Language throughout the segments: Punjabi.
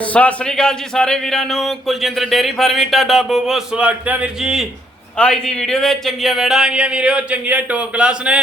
ਸਤਿ ਸ੍ਰੀ ਅਕਾਲ ਜੀ ਸਾਰੇ ਵੀਰਾਂ ਨੂੰ। ਕੁਲਜਿੰਦਰ ਡੇਰੀ ਫਾਰਮੀ ਤੁਹਾਡਾ ਬਹੁਤ ਬਹੁਤ ਸਵਾਗਤ ਹੈ ਵੀਰ ਜੀ। ਅੱਜ ਦੀ ਵੀਡੀਓ ਵਿੱਚ ਚੰਗੀਆਂ ਵੈੜਾਂ ਆ ਗਈਆਂ ਵੀਰੋ ਚੰਗੀਆਂ ਟੌਪ ਕਲਾਸ ਨੇ।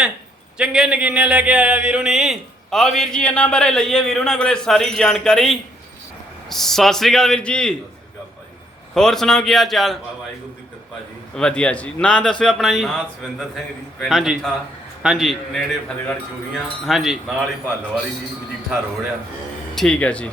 ਚੰਗੇ ਨਗੀਨੇ ਲੈ ਕੇ ਆਇਆ ਵੀਰੂ ਨਹੀਂ ਆ ਵੀਰ ਜੀ ਇਹਨਾਂ ਬਾਰੇ ਲਈਏ ਵੀਰੂ ਨਾਲ ਕੋਲੇ ਸਾਰੀ ਜਾਣਕਾਰੀ। ਸਤਿ ਸ੍ਰੀ ਅਕਾਲ ਵੀਰ ਜੀ। ਹੋਰ ਸੁਣਾਓ ਕੀ ਹਾਲ ਚਾਲ? ਵਾਹਿਗੁਰੂ ਦੀ ਕਿਰਪਾ ਜੀ। ਵਧੀਆ ਜੀ। ਨਾਂ ਦੱਸਿਓ ਆਪਣਾ ਜੀ। ਨਾਮ ਸਵਿੰਦਰ ਸਿੰਘ ਜੀ ਪਿੰਡ ਹਾਂਜੀ। ਹਾਂਜੀ। ਨੇੜੇ ਫਤਿਹਗੜ੍ਹ ਚੂੜੀਆਂ। ਹਾਂਜੀ। ਨਾਲ ਹੀ ਭਾਲੋ ਵਾਲੀ ਜੀ ਮਜੀਠਾ ਰੋਡ ਆ। ਠੀਕ ਹੈ ਜੀ।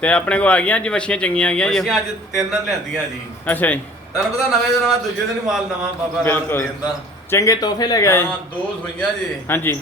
ਤੇ ਆਪਣੇ ਕੋਲ ਆ ਗਈਆਂ ਜੀ ਵਛੀਆਂ ਚੰਗੀਆਂ ਆ ਗਈਆਂ ਜੀ। ਅਸੀਂ ਅੱਜ ਤਿੰਨ ਲਿਆਂਦੀਆਂ ਜੀ। ਅੱਛਾ ਜੀ। ਤੁਹਾਨੂੰ ਪਤਾ ਨਵੇਂ ਦਿਨ ਬਾਅਦ ਦੂਜੇ ਦਿਨ ਹੀ ਮਾਲ ਨਵਾਂ ਬਾਬਾ ਰਾਮ ਬਿਲਕੁਲ। ਦੇਂਦਾ ਚੰਗੇ ਤੋਹਫੇ ਲੈ ਕੇ ਆਏ। ਹਾਂ ਦੋ ਸੋਈਆਂ ਜੀ। ਹਾਂਜੀ।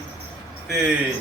ਤੇ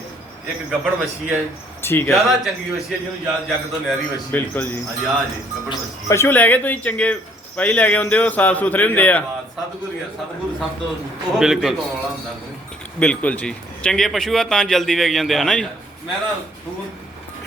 ਇੱਕ ਗੱਬੜ ਵਛੀ ਹੈ। ਠੀਕ ਹੈ ਜ਼ਿਆਦਾ। ਚੰਗੀ ਵਛੀ ਹੈ ਜਿਹਨੂੰ ਯਾਦ ਜੱਗ ਤੋਂ ਨਿਆਰੀ ਵਛੀ ਬਿਲਕੁਲ ਜੀ। ਹਾਂਜੀ ਆ ਜੀ ਗੱਬੜ ਵਛੀ ਪਸ਼ੂ ਲੈ ਕੇ ਤੁਸੀਂ ਚੰਗੇ ਭਾਈ ਲੈ ਕੇ ਆਉਂਦੇ ਹੋ ਸਾਫ਼ ਸੁਥਰੇ ਹੁੰਦੇ ਆ। ਸਤਿਗੁਰੂ ਹੀ ਆ ਸਤਿਗੁਰੂ ਸਭ ਤੋਂ ਉਹ ਬਿਲਕੁਲ। ਹੁੰਦਾ ਕੋਈ। ਬਿਲਕੁਲ ਜੀ। ਚੰਗੇ ਪਸ਼ੂ ਆ ਤਾਂ ਜਲਦੀ ਵੇਚ ਜਾਂਦੇ ਆ ਹਨਾ ਜੀ? ਮੈਂ ਨਾ ਦੂਰ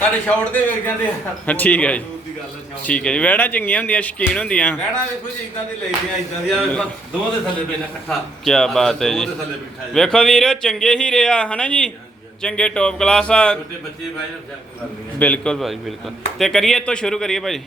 ਤੁਹਾਡੇ ਸ਼ਾਟ ਤੇ ਵੇਖ ਜਾਂਦੇ ਆ। ਹਾਂ, ਠੀਕ ਹੈ ਜੀ। ਦੂਰ ਦੀ ਗੱਲ ਆ ਸ਼ਾਟ ਠੀਕ ਹੈ ਜੀ ਵੈੜਾਂ ਚੰਗੀਆਂ ਹੁੰਦੀਆਂ ਸ਼ਕੀਨ ਹੁੰਦੀਆਂ। ਕਹਿਣਾ ਵੇਖੋ ਜੀ ਇਦਾਂ ਦੇ ਲਈਆਂ ਇਦਾਂ ਦੀਆਂ। ਵੇਖੋ ਦੋ ਦੇ ਥੱਲੇ ਪੈਣਾ ਇਕੱਠਾ। ਕੀ ਬਾਤ ਹੈ ਦੋ ਜੀ। ਦੇ ਥੱਲੇ ਬਿਠਾ ਜੀ। ਵੇਖੋ ਵੀਰੋ ਚੰਗੇ ਹੀ ਰਿਹਾ ਹਨਾ ਜੀ? ਚੰਗੇ ਟੌਪ ਕਲਾਸ ਆ। ਛੋਟੇ ਬੱਚੇ ਚੈੱਕ ਕਰਦੀਆਂ ਬਿਲਕੁਲ ਭਾਈ ਬਿਲਕੁਲ। ਤੇ ਕਰੀਏ ਤੋਂ ਸ਼ੁਰੂ ਕਰੀਏ ਭਾਈ।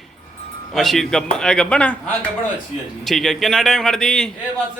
ਵਸ਼ੀ ਗੱਬ ਇਹ ਗੱਬਣ ਆ? ਹਾਂ ਗੱਬੜ ਅੱਛੀ ਹੈ ਜੀ। ਠੀਕ ਹੈ ਕਿੰਨਾ ਟਾਈਮ ਖੜਦੀ? ਇਹ ਬਸ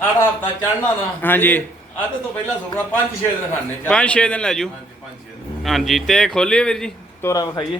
ਆੜਾ ਹਫਤਾ ਚੜਨਾ ਨਾ। ਹਾਂਜੀ। ਆਦੇ ਤੋਂ ਪਹਿਲਾਂ ਸੋਣਾ 5-6 ਦਿਨ ਖਾਣੇ 5-6 ਦਿਨ ਲੈ ਜੂ ਹਾਂਜੀ 5-6 ਦਿਨ। ਹਾਂਜੀ ਤੇ ਖੋਲਿਓ ਵੀਰ ਜੀ ਤੋਰਾ ਵਿਖਾਈਏ।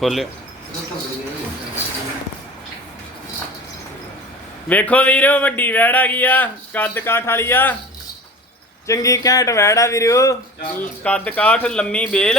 ਖੋਲਿਓ। ਵੇਖੋ ਵੀਰੋ ਵੱਡੀ ਵੈੜ ਆ ਗਈ ਆ ਕੱਦ ਕਾਠ ਵਾਲੀ ਆ। ਚੰਗੀ ਘੈਂਟ ਵੈੜ ਆ ਵੀਰੋ। ਕੱਦ ਕਾਠ ਲੰਮੀ ਬੇਲ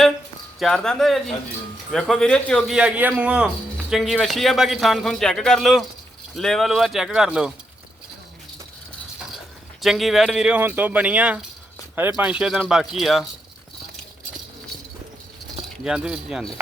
ਚਾਰ ਦੰਦ ਹੋਇਆ ਜੀ। ਵੇਖੋ ਵੀਰੇ ਚੋਗੀ ਆ ਗਈ ਆ ਮੂੰਹੋਂ। ਚੰਗੀ ਵੱਛੀ ਆ ਬਾਕੀ ਥਣ ਥਣ ਚੈੱਕ ਕਰ ਲਓ। ਲੈਵਲ ਉਹ ਚੈੱਕ ਕਰ ਲਓ। ਚੰਗੀ ਵੈੜ ਵੀਰੇ ਹੁਣ ਤੋਂ ਬਣੀਆਂ। ਹਜੇ 5-6 ਦਿਨ ਬਾਕੀ ਆ। ਜਾਂਦੇ ਵੀਰ ਜਾਂਦੇ।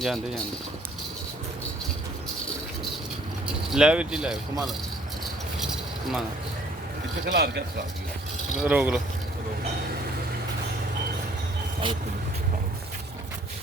ਜਾਂਦੇ ਜਾਂਦੇ। ਲੈ ਵੀਰ ਜੀ ਲੈ ਘੁਮਾ ਲਓ। ਇੱਥੇ ਖਲਾਰ ਕੇ ਖਲਾਰ ਰੋਕ ਲਓ।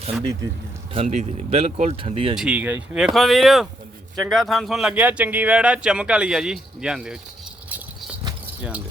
ਠੰਡੀ ਤੇਰੀ ਠੰਡੀ ਤੇਰੀ ਬਿਲਕੁਲ ਠੰਡੀ ਹੈ ਠੀਕ ਹੈ ਜੀ। ਵੇਖੋ ਵੀਰ ਚੰਗਾ ਥਣ ਥਣ ਲੱਗਿਆ ਚੰਗੀ ਵੈੜ ਚਮਕ ਵਾਲੀ ਆ ਜੀ। ਜਾਂਦੇ ਹੋ ਜੀ। ਜਾਂਦੇ।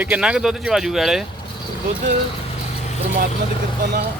ਇਹ ਕਿੰਨਾ ਕੁ ਦੁੱਧ ਚਵਾਜੂ ਵੈੜੇ ਦੁੱਧ ਪਰਮਾਤਮਾ ਦੀ ਕਿਰਪਾ ਨਾਲ।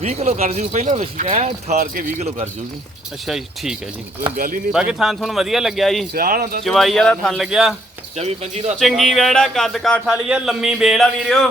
20 ਕਿਲੋ ਕਰ ਜੂ ਪਹਿਲਾਂ ਵਸ਼ੀ ਐ ਠਾਰ ਕੇ 20 ਕਿਲੋ ਕਰ ਜੂਗੀ ਅੱਛਾ ਜੀ ਠੀਕ ਹੈ ਜੀ। ਕੋਈ ਗੱਲ ਹੀ ਨਹੀਂ ਬਾਕੀ ਥਣ ਥਣ ਵਧੀਆ ਲੱਗਿਆ ਜੀ। ਸਿਆਲ ਚਵਾਈ ਵਾਲਾ ਥਣ ਲੱਗਿਆ। 24 25 ਦਾ ਚੰਗੀ ਵੈੜ ਕੱਦ ਕਾਠ ਵਾਲੀ ਆ ਲੰਮੀ ਬੇਲ ਆ ਵੀਰਿਓ।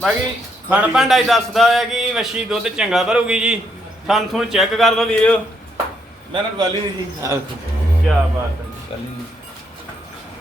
ਬਾਕੀ ਖਾਣ ਭਾਂਡਾ ਹੀ ਦੱਸਦਾ ਹੋਇਆ ਕਿ ਵਸ਼ੀ ਦੁੱਧ ਚੰਗਾ ਭਰੂਗੀ ਜੀ। ਥਣ ਥਣ ਚੈੱਕ ਕਰ ਲਓ ਵੀਰਿਓ। ਮੈਂ ਨਾ ਗੱਲ ਹੀ ਨਹੀਂ ਜੀ। ਕੀ ਬਾਤ ਹੈ। ਗੱਲ ਹੀ ਨਹੀਂ।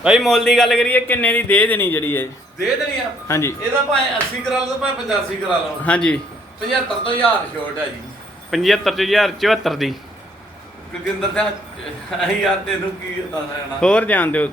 ਭਾਈ ਮੁੱਲ ਦੀ ਗੱਲ ਕਰੀਏ ਕਿੰਨੇ ਦੀ ਦੇ ਦੇਣੀ ਜਿਹੜੀ ਹੈ ਦੇ ਦੇਣੀ ਆ। ਹਾਂਜੀ। ਇਹਦਾ ਭਾਵੇਂ 80 ਕਰਾ ਲਓ ਭਾਵੇਂ 85 ਕਰਾ ਲਓ। ਹਾਂਜੀ। 75 ਤੋਂ 1000 ਛੋਟ ਹੈ ਜੀ। 75074 ਦੀ। ਕਿੰਦਰ ਦਾ ਅਸੀਂ ਯਾਰ ਤੈਨੂੰ ਕੀ ਦੱਸ ਸਕਣਾ ਹੋਰ ਜਾਣ ਦਿਓ।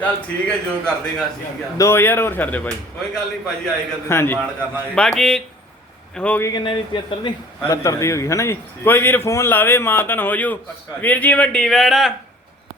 ਚੱਲ ਠੀਕ ਹੈ ਜੋ ਕਰ ਦੇਗਾ ਠੀਕ ਆ। 2000 ਹੋਰ ਛੱਡ ਦਿਓ ਭਾਈ। ਕੋਈ ਗੱਲ ਨਹੀਂ ਭਾਜੀ ਆਏ ਕਰਦੇ ਹਾਂਜੀ। ਮਾਣ ਕਰਨਾਗੇ। ਬਾਕੀ ਹੋ ਗਈ ਕਿੰਨੇ ਦੀ? 73 ਦੀ? 72 ਦੀ ਹੋ ਗਈ ਹੈ ਨਾ ਜੀ? ਕੋਈ ਵੀਰ ਫੋਨ ਲਾਵੇ ਮਾਂ ਤਨ ਹੋ ਜੀ। ਵੀਰ ਜੀ ਵੱਡੀ ਵੈੜ ਆ।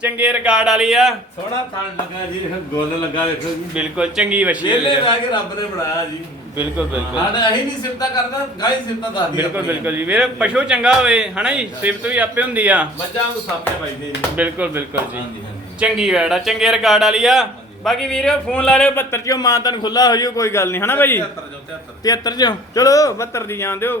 ਚੰਗੇ ਰਿਕਾਰਡ ਵਾਲੀ ਆ। ਸੋਹਣਾ ਥਣ ਲੱਗਾ ਜੀ ਗੋਲ ਲੱਗਾ ਵੇਖੋ ਜੀ। ਬਿਲਕੁਲ ਚੰਗੀ ਵਛੀ ਵੇਲੇ ਹੈ ਬਹਿ ਕੇ ਰੱਬ ਨੇ ਬਣਾਇਆ ਜੀ। ਬਿਲਕੁਲ ਬਿਲਕੁਲ। ਸਾਡੇ ਅਸੀਂ ਨਹੀਂ ਸਿਫਤਾਂ ਕਰਦਾ ਗਾਈ ਸਿਫਤਾਂ ਦੱਸਦੀ ਬਿਲਕੁਲ ਬਿਲਕੁਲ ਜੀ। ਵੀਰ ਪਸ਼ੂ ਚੰਗਾ ਹੋਵੇ ਹਨਾ ਜੀ? ਸਿਫਤ ਵੀ ਆਪੇ ਹੁੰਦੀ ਆ। ਬੱਚਾ ਨੂੰ ਸਾਪਿਆ ਵੱਜਦੇ ਜੀ। ਬਿਲਕੁਲ ਬਿਲਕੁਲ ਜੀ। ਚੰਗੀ ਵੈੜ ਆ ਚੰਗੇ ਰਿਕਾਰਡ ਵਾਲੀ ਆ। ਬਾਕੀ ਵੀਰੇ ਫੋਨ ਲਾ ਲਿਓ 72 ਚੋਂ ਮਾਂ ਤਨ ਖੁੱਲਾ ਹੋ ਜੂ ਕੋਈ ਗੱਲ ਨਹੀਂ ਹਨਾ ਭਾਈ 73 ਜੋ 73 73 ਚੋਂ। ਚਲੋ 72 ਦੀ ਜਾਣ ਦਿਓ।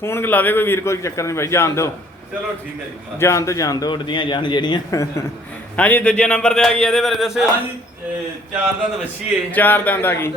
ਫੋਨ ਲਾਵੇ ਕੋਈ ਵੀਰ ਕੋਈ ਚੱਕਰ ਨਹੀਂ ਭਾਈ ਜਾਣ ਦਿਓ। ਚਲੋ ਠੀਕ ਹੈ ਜੀ। ਜਾਣ ਤੋਂ ਜਾਣ ਦੋ ਉੱਡਦੀਆਂ ਜਾਣ ਜਿਹੜੀਆਂ। ਹਾਂਜੀ ਦੂਜੇ ਨੰਬਰ ਤੇ ਆ ਗਈ ਇਹਦੇ ਬਾਰੇ ਦੱਸਿਓ। ਹਾਂਜੀ ਇਹ ਚਾਰ ਦੰਦ ਵੱਛੀ ਏ ਚਾਰ ਦੰਦ ਆ ਗਈ।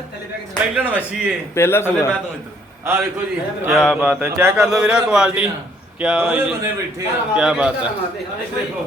ਪਹਿਲਣ ਵੱਛੀ ਏ ਪਹਿਲਾ ਸੂਆ। ਬਹਿ ਤੂੰ ਇੱਧਰ। ਆ ਵੇਖੋ ਜੀ। ਕੀ ਬਾਤ ਹੈ। ਚੈੱਕ ਕਰ ਲਓ ਵੀਰੇ ਕੁਆਲਿਟੀ ਕੀ ਦੋਵੇਂ ਜੀ ਬੰਦੇ ਬੈਠੇ ਆ। ਕੀ ਬਾਤ ਹੈ। ਦੇਖੋ।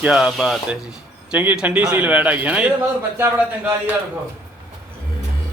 ਕੀ ਬਾਤ ਹੈ ਜੀ। ਚੰਗੀ ਠੰਡੀ ਸੀਲ ਵੈੜ ਆ ਗਈ ਹੈ ਨਾ ਇਹਦੇ ਜੀ ਮਗਰ ਬੱਚਾ ਬੜਾ ਚੰਗਾ ਜੀ ਆ ਵੇਖੋ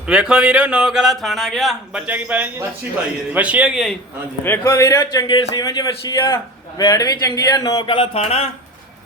ਵੇਖੋ ਵੀਰੇ ਨੌ ਗਲਾ ਥਾਣਾ ਗਿਆ। ਬੱਚਾ ਕੀ ਪਾਇਆ ਜੀ? ਵੱਛੀ ਪਾਈ ਇਹਦੀ ਵੱਛੀ ਹੈਗੀ ਆ ਜੀ? ਹਾਂਜੀ। ਵੇਖੋ ਵੀਰੇ ਚੰਗੇ ਸੀਵਨ ਚ ਵੱਛੀ ਆ। ਵੈੜ ਵੀ ਚੰਗੀ ਆ ਨੌ ਗਲਾ ਥਾਣਾ।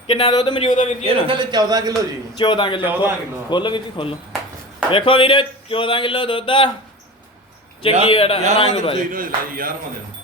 ਕਿੰਨਾ ਦੁੱਧ ਮੌਜੂਦ ਆ ਵੀਰ ਜੀ? ਇਹਦੇ ਇਹਦਾ? ਥੱਲੇ 14 ਕਿਲੋ ਜੀ। 14 ਕਿਲੋ। 14 ਕਿੱਲੋ। ਖੋਲੋ ਵੀਰ ਜੀ ਖੋਲੋ। ਵੇਖੋ ਵੀਰੇ 14 ਕਿਲੋ ਦੁੱਧ ਆ। ਚੰਗੀ ਵੈੜ ਆ ਯਾਰਾਂ ਰੰਗ ਦੀ ਸੂਈ ਨੂੰ ਯਾਰ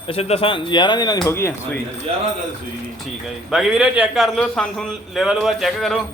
ਅੱਛਾ ਦਸਾਂ 11 ਦਿਨਾਂ ਦੀ ਹੋ ਗਈ ਹੈ ਸੂਈ? ਯਾਰਾਂ ਦਾ ਸੂਈ ਜੀ। ਠੀਕ ਹੈ ਜੀ। ਬਾਕੀ ਵੀਰੇ ਚੈੱਕ ਕਰ ਲਓ ਸੰਥੂਨ ਲੈਵਲ ਉਹ ਚੈੱਕ ਕਰੋ।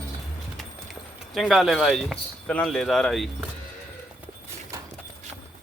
ਚੰਗਾ ਲੈਵਾ ਹੈ ਜੀ। ਪਹਿਲਾਂ ਲੇਦਾਰ ਆ ਜੀ।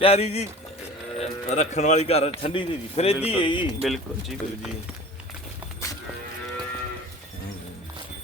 ਪਿਆਰੀ ਜੀ। ਅਹ ਰੱਖਣ ਵਾਲੀ ਘਰ ਠੰਡੀ ਦੀ ਜੀ ਫ੍ਰਿਜ ਹੀ ਜੀ। ਬਿਲਕੁਲ। ਜੀ ਬਿਲਕੁਲ। ਜੀ।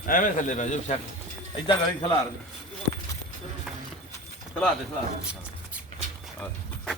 ਐਵੇਂ ਥੱਲੇ ਬਹਿ ਜਾਓ ਸ਼ੱਕ। ਇਦਾਂ ਕਰੀ ਖਲਾਰ। ਦੇ ਖਲਾਰ ਦੇ। ਖਲਾਰ।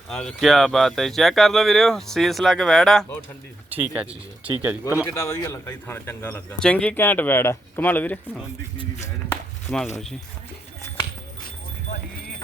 ਆ ਕੀ ਬਾਤ ਹੈ ਚੈੱਕ ਕਰ ਲਓ ਵੀਰਿਓ ਸੀਸ ਲੱਗ ਵੈੜ ਬਹੁਤ ਠੰਡੀ ਠੀਕ ਹੈ ਜੀ। ਠੀਕ ਹੈ ਜੀ। ਗੋਲ ਕਿੱਡਾ ਵਧੀਆ ਲੱਗਾ ਜੀ ਥਾਣਾ ਚੰਗਾ ਲੱਗਾ। ਚੰਗੀ ਘੈਂਟ ਵੈੜ ਕਮਾ ਲਓ ਵੀਰੇ। ਖੀਰੀ ਕਮਾ ਲਓ ਜੀ।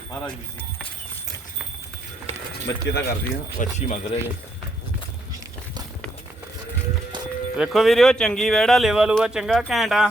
ਮਹਾਰਾਜ ਜੀ। ਬੱਚੇ ਤਾਂ ਕਰਦੀ ਆ ਅੱਛੀ ਮੰਗ ਰਹੇ ਨੇ। ਵੇਖੋ ਵੀਰਿਓ ਚੰਗੀ ਵੈੜ ਆ ਲੇਵਾ ਲੂਆ ਚੰਗਾ ਘੈਂਟ ਆ।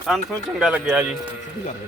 ਸੰਤ ਨੂੰ ਚੰਗਾ ਲੱਗਿਆ ਜੀ। ਕੀ ਕਰਦੇ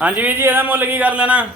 ਹਾਂਜੀ ਵੀਰ ਜੀ ਇਹਦਾ ਮੁੱਲ ਕੀ ਕਰ ਲੈਣਾ?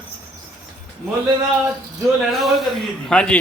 ਮੁੱਲ ਦਾ ਜੋ ਲੈਣਾ ਉਹ ਕਰੀਏ ਜੀ। ਹਾਂਜੀ।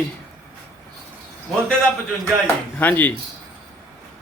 ਮੁੱਲ ਤੇ ਦਾ 55 ਜੀ। ਹਾਂਜੀ।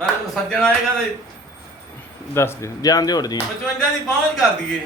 ਪਰ ਸੱਜਣ ਆਏਗਾ ਤੇ ਦੱਸ ਦਿਓ ਜਾਣ ਦਿਓ ਦੀਆਂ 55 ਦੀ ਪਹੁੰਚ ਕਰ ਦਈਏ।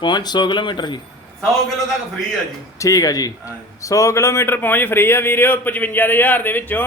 ਪਹੁੰਚ 100 ਕਿਲੋਮੀਟਰ ਜੀ। 100 ਕਿਲੋ ਤੱਕ ਫ੍ਰੀ ਆ ਜੀ। ਠੀਕ ਹੈ ਜੀ। ਹਾਂਜੀ 100 ਕਿਲੋਮੀਟਰ ਪਹੁੰਚ ਫ੍ਰੀ ਆ ਵੀਰਿਓ 55000 ਦੇ ਵਿੱਚੋਂ।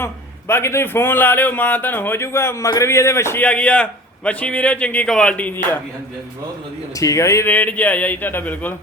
ਬਾਕੀ ਤੁਸੀਂ ਫੋਨ ਲਾ ਲਿਓ ਮਾਂ ਤੁਹਾਨੂੰ ਹੋ ਜਾਊਗਾ ਮਗਰ ਵੀ ਇਹਦੇ ਵੱਛੀ ਆ ਗਈ ਆ। ਵੱਛੀ ਵੀਰਿਓ ਚੰਗੀ ਕੁਆਲਿਟੀ ਦੀ ਆ। ਹਾਂਜੀ ਹਾਂਜੀ ਬਹੁਤ ਵਧੀਆ ਠੀਕ ਹੈ ਜੀ ਰੇਟ ਆ ਜੀ ਤੁਹਾਡਾ ਬਿਲਕੁਲ।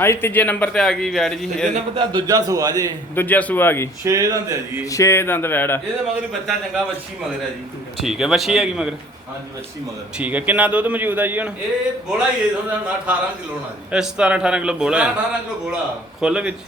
ਹਾਂਜੀ ਤੀਜੇ ਨੰਬਰ ਤੇ ਆ ਗਈ ਵੈੜ ਜੀ। ਇਹਨੇ ਪਤਾ ਦੂਜਾ ਸੂਆ ਜੇ। ਦੂਜਾ ਸੂ ਆ ਗਈ। 6 ਦੰਦ ਹੈ ਜੀ ਇਹ। 6 ਦੰਦ ਵੈੜ ਆ। ਇਹਦੇ ਮਗਰ ਹੀ ਬੱਚਾ ਚੰਗਾ ਵੱਛੀ ਮਗਰ ਹੈ ਜੀ। ਠੀਕ ਹੈ ਵੱਛੀ ਆ ਗਈ ਮਗਰ? ਹਾਂਜੀ ਵੱਛੀ ਮਗਰ। ਠੀਕ ਹੈ ਕਿੰਨਾ ਦੁੱਧ ਮੌਜੂਦ ਆ ਜੀ ਹੁਣ? ਇਹ ਬੋਲਾ ਹੀ ਨਾ 18 ਕਿਲੋ ਨਾ ਜੀ। ਇਹ 17 18 ਕਿਲੋ ਬੋਲਾ ਹੈ। 18 ਕਿਲੋ ਬੋਲਾ। ਖੁੱਲ ਵਿੱਚ।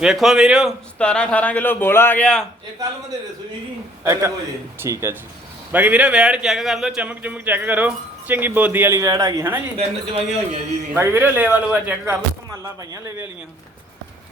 ਵੇਖੋ ਵੀਰਿਓ 17 18 ਕਿਲੋ ਬੋਲਾ ਆ ਗਿਆ। ਇਹ ਕੱਲ ਮਦੇ ਰਸੂਈ ਜੀ। ਇੱਕ- ਕੱਲ੍ਹ ਹੋਏ। ਠੀਕ ਹੈ ਜੀ। ਬਾਕੀ ਵੀਰੇ ਵੈੜ ਚੈੱਕ ਕਰ ਲਓ ਚਮਕ ਚਮਕ ਚੈੱਕ ਕਰੋ ਚੰਗੀ ਬੋਦੀ ਵਾਲੀ ਵੈੜ ਆ ਗਈ ਹਨਾ ਜੀ ਤਿੰਨ ਚਵਾਈਆਂ ਹੋਈਆਂ ਜੀ ਇਹਦੀਆਂ ਬਾਕੀ ਵੀਰੇ ਲੇਵਾ ਲੂਆ ਚੈੱਕ ਕਰ ਲਓ ਕਮਾਲਾਂ ਪਾਈਆਂ ਲੇਵੇ ਵਾਲੀਆਂ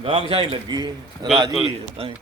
ਗਾਂ ਮਸ਼ਾਈ ਲੱਗੀ ਹੈ ਬਿਲਕੁਲ। ਰਾਜੀ ਹੈ ਤਾਂ ਵੀ।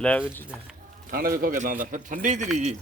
ਲੈ ਵੀਰ ਜੀ ਲੈ। ਠੰਡ ਵੇਖੋ ਕਿਦਾਂ ਦਾ ਫਿਰ ਠੰਡੀ ਤੇਰੀ ਜੀ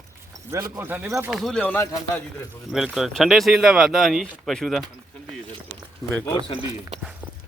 ਬਿਲਕੁਲ ਠੰਡੀ। ਮੈਂ ਪਸ਼ੂ ਲਿਆਉਣਾ ਠੰਡਾ ਜੀ ਦੇਖੋ ਬਿਲਕੁਲ। ਠੰਡੇ ਸੀਲ ਦਾ ਵਾਧਾ ਜੀ ਪਸ਼ੂ ਦਾ। ਠੰਡੀ ਹੈ ਬਿਲਕੁਲ ਬਿਲਕੁਲ। ਬਹੁਤ ਠੰਡੀ ਹੈ।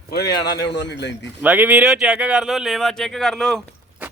ਕੋਈ ਨਿਆਣਾ ਨੇ ਉਹਨੂੰ ਨਹੀਂ ਲੈਂਦੀ। ਬਾਕੀ ਵੀਰਿਓ ਚੈੱਕ ਕਰ ਲਓ ਲੇਵਾ ਚੈੱਕ ਕਰ ਲਓ।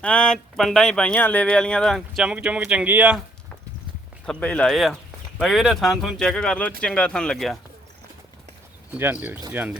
ਐ ਪੰਡਾਂ ਹੀ ਪਾਈਆਂ ਲੇਵੇ ਵਾਲੀਆਂ ਦਾ ਚਮਕ ਚਮਕ ਚੰਗੀ ਆ। ਥੱਬੇ ਲਾਏ ਆ। ਬਾਕੀ ਵੀਰੇ ਥਾਂ ਥੂੰ ਚੈੱਕ ਕਰ ਲਓ ਚੰਗਾ ਥਾਂ ਲੱਗਿਆ। ਜਾਂਦੇ ਹੋ ਜਾਂਦੇ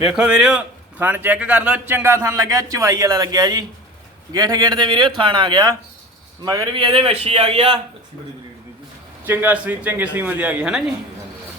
ਵੇਖੋ ਵੀਰਿਓ ਥਣ ਚੈੱਕ ਕਰ ਲਓ ਚੰਗਾ ਥਣ ਲੱਗਿਆ ਚਵਾਈ ਵਾਲਾ ਲੱਗਿਆ ਜੀ। ਗੇਠ ਗੇਠ ਦੇ ਵੀਰਿਓ ਥਣ ਆ ਗਿਆ। ਮਗਰ ਵੀ ਇਹਦੇ ਵੱਛੀ ਆ ਗਿਆ ਚੰਗਾ ਸੀ ਚੰਗੇ ਸੀਮਾ ਦੀ ਆ ਗਈ ਹੈ ਨਾ ਜੀ?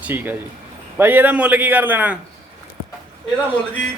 ਠੀਕ ਆ ਜੀ। ਭਾਈ ਇਹਦਾ ਮੁੱਲ ਕੀ ਕਰ ਲੈਣਾ? ਇਹਦਾ ਮੁੱਲ ਜੀ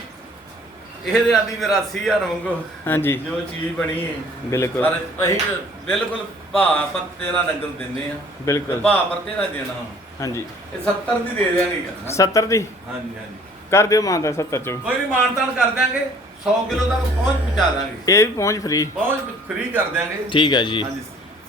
ਇਹਦੇ ਆਦੀ ਮੇਰਾ 80000 ਮੰਗੋ ਹਾਂਜੀ। ਜੋ ਚੀਜ਼ ਬਣੀ ਹੈ। ਬਿਲਕੁਲ। ਪਰ ਅਸੀਂ ਬਿਲਕੁਲ ਭਾਅ ਪੱਤੇ ਨਾਲ ਡੰਗਰ ਦਿੰਦੇ ਆ ਬਿਲਕੁਲ। ਭਾਅ ਪੱਤੇ ਨਾਲ ਦੇਣਾ ਹਾਂਜੀ। ਇਹ 70 ਦੀ ਦੇ ਦਿਆਂਗੇ ਯਾਰ 70 ਦੀ? ਹਾਂਜੀ ਹਾਂਜੀ। ਕਰ ਦਿਓ ਮਾਂ ਦਾ 70 ਚੋਂ। ਕੋਈ ਵੀ ਮਾਨਤਾਨ ਕਰ ਦਿਆਂਗੇ 100 ਕਿਲੋ ਤੱਕ ਪਹੁੰਚ ਪਹੁੰਚਾ ਦਾਂਗੇ ਇਹ ਵੀ ਪਹੁੰਚ ਫ੍ਰੀ ਪਹੁੰਚ ਫ੍ਰੀ ਕਰ ਦਿਆਂਗੇ। ਠੀਕ ਹੈ ਜੀ। ਹਾਂਜੀ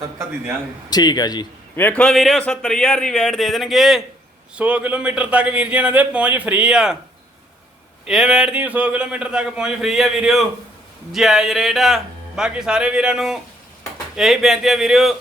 70 ਦੀ ਦਿਆਂਗੇ। ਠੀਕ ਹੈ ਜੀ। ਵੇਖੋ ਵੀਰਿਓ 70000 ਦੀ ਵੈਟ ਦੇ ਦੇਣਗੇ। 100 ਕਿਲੋਮੀਟਰ ਤੱਕ ਵੀਰ ਜੀ ਇਹਨਾਂ ਦੇ ਪਹੁੰਚ ਫ੍ਰੀ ਆ। ਇਹ ਵੈਟ ਦੀ 100 ਕਿਲੋਮੀਟਰ ਤੱਕ ਪਹੁੰਚ ਫ੍ਰੀ ਆ ਵੀਰਿਓ ਜਾਇਜ਼ ਰੇਟ ਆ। ਬਾਕੀ ਸਾਰੇ ਵੀਰਾਂ ਨੂੰ ਇਹੀ ਬੇਨਤੀ ਆ ਵੀਰਿਓ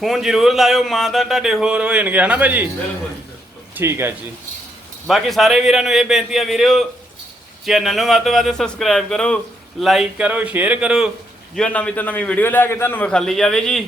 ਫੋਨ ਜ਼ਰੂਰ ਲਾਇਓ ਮਾਂ ਤਾਂ ਤੁਹਾਡੇ ਹੋਰ ਹੋ ਜਾਣਗੇ ਹਨਾ ਭਾਜੀ? ਬਿਲਕੁਲ ਠੀਕ ਹੈ ਜੀ। ਬਾਕੀ ਸਾਰੇ ਵੀਰਾਂ ਨੂੰ ਇਹ ਬੇਨਤੀ ਆ ਵੀਰਿਓ ਚੈਨਲ ਨੂੰ ਵੱਧ ਤੋਂ ਵੱਧ ਸਬਸਕ੍ਰਾਈਬ ਕਰੋ ਲਾਈਕ ਕਰੋ ਸ਼ੇਅਰ ਕਰੋ। ਜੋ ਨਵੀਂ ਤੋਂ ਨਵੀਂ ਵੀਡੀਓ ਲੈ ਕੇ ਤੁਹਾਨੂੰ ਵਿਖਾਲੀ ਜਾਵੇ ਜੀ।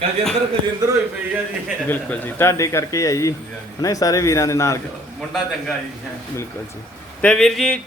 ਕਜਿੰਦਰ ਕਜਿੰਦਰ ਹੋਈ ਪਈ ਆ ਜੀ। ਬਿਲਕੁਲ ਜੀ ਤੁਹਾਡੇ ਕਰਕੇ ਆ ਜੀ। ਹਨਾ ਇਹ ਸਾਰੇ ਵੀਰਾਂ ਦੇ ਨਾਲ। ਮੁੰਡਾ ਚੰਗਾ ਜੀ। ਬਿਲਕੁਲ ਜੀ। ਤੇ ਵੀਰ ਜੀ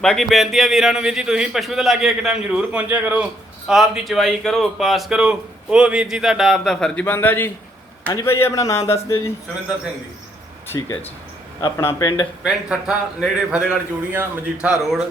ਬਾਕੀ ਬੇਨਤੀ ਆ ਵੀਰਾਂ ਨੂੰ ਵੀਰ ਜੀ ਤੁਸੀਂ ਪਸ਼ੂ ਦੇ ਲਾਗੇ ਇੱਕ ਟਾਈਮ ਜ਼ਰੂਰ ਪਹੁੰਚਿਆ ਕਰੋ। ਆਪ ਦੀ ਚਵਾਈ ਕਰੋ ਪਾਸ ਕਰੋ। ਉਹ ਵੀਰ ਜੀ ਤੁਹਾਡਾ ਆਪ ਦਾ ਫਰਜ਼ ਬਣਦਾ ਜੀ। ਹਾਂਜੀ ਭਾਈ ਆਪਣਾ ਨਾਮ ਦੱਸ ਦਿਓ ਜੀ। ਸੁਵਿੰਦਰ ਸਿੰਘ ਜੀ। ਠੀਕ ਹੈ ਜੀ। ਆਪਣਾ ਪਿੰਡ? ਪਿੰਡ ਠੱਠਾ ਨੇੜੇ ਫਤਿਹਗੜ੍ਹ ਚੂੜੀਆਂ ਮਜੀਠਾ ਰੋਡ।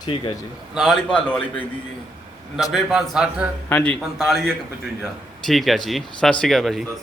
ਠੀਕ ਹੈ ਜੀ। ਨਾਲ ਹੀ ਭਾਲੋ ਵਾਲੀ ਪੈਂਦੀ ਜੀ। 90560 ਹਾਂਜੀ। 45155 ਠੀਕ ਹੈ ਜੀ। ਸਤਿ ਸ਼੍ਰੀ ਅਕਾਲ ਭਾਜੀ। ਦੱਸ